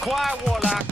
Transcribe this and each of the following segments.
Quiet Warlock.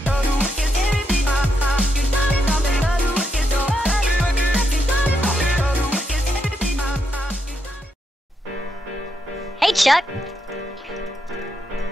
Hey, Chuck.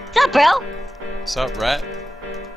What's up, bro? What's up, rat?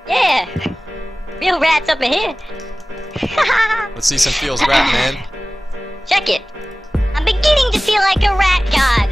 Yeah. Real rats up in here. Let's see some feels rat, man. Check it. I'm beginning to feel like a rat god.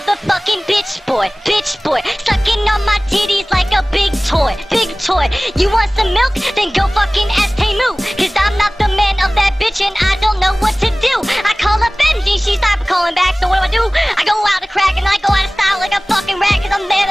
Motherfucking bitch boy, bitch boy, sucking on my titties like a big toy, big toy. You want some milk? Then go fucking ask Tamu, cause I'm not the man of that bitch and I don't know what to do. I call up Benji, she stopped calling back, so what do I do? I go out of crack and I go out of style like a fucking rat, cause I'm there,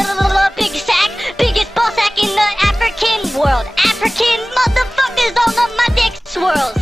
big sack, biggest ball sack in the African world. African motherfuckers all of my dick swirls.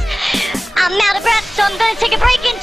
I'm out of breath, so I'm gonna take a break and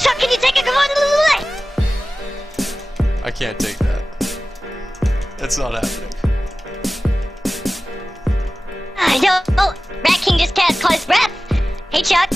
can't take that. That's not happening. Ah, Yo, oh, Rat King just cast call his breath. Hey, Chuck.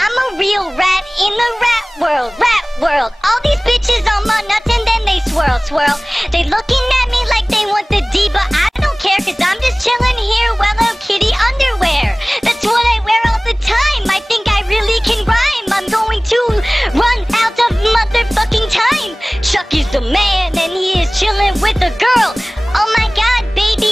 I'm a real rat in the rat world, rat world. All these bitches on my nuts and then they swirl, swirl. They looking at me like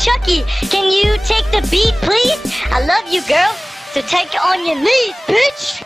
Chucky, can you take the beat, please? I love you, girl. So take it on your knees, bitch.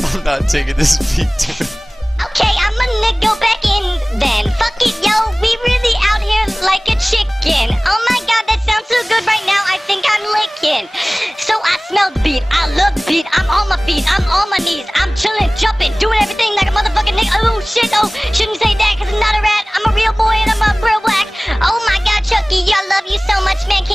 I'm not taking this beat, dude. Okay, I'm gonna go back in then. Fuck it, yo. We really out here like a chicken. Oh my god, that sounds so good right now. I think I'm licking. So I smell the beat. I love beat. I'm on my feet. I'm on my knees. I'm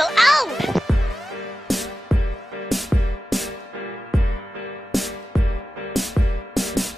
real. Ow! Oh!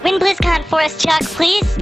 Win BlizzCon for us, Chuck, please.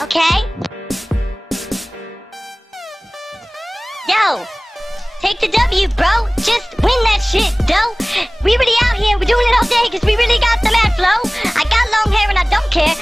Okay? Yo! Take the W, bro. Just win that shit, though. We really out here. We're doing it all day because we really got the mad flow. I got long hair and I don't care.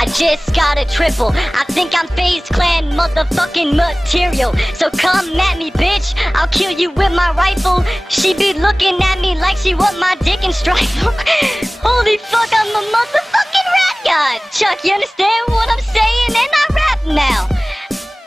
I just got a triple. I think I'm FaZe Clan motherfucking material. So come at me, bitch. I'll kill you with my rifle. She be looking at me like she want my dick and strifle. Holy fuck, I'm a motherfucking rat god. Chuck, you understand what I'm saying? And I rap now.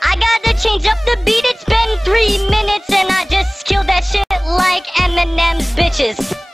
I gotta change up the beat. It's been three minutes and I just killed that shit like Eminem's bitches.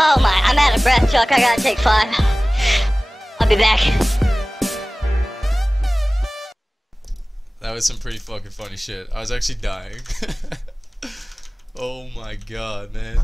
Oh my, I'm out of breath, Chuck. I gotta take five. I'll be back. That was some pretty fucking funny shit. I was actually dying. oh my god, man.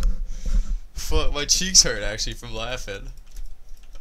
Fuck, my cheeks hurt actually from laughing.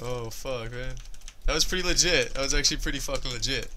oh fuck, man. That was pretty legit. That was actually pretty fucking legit.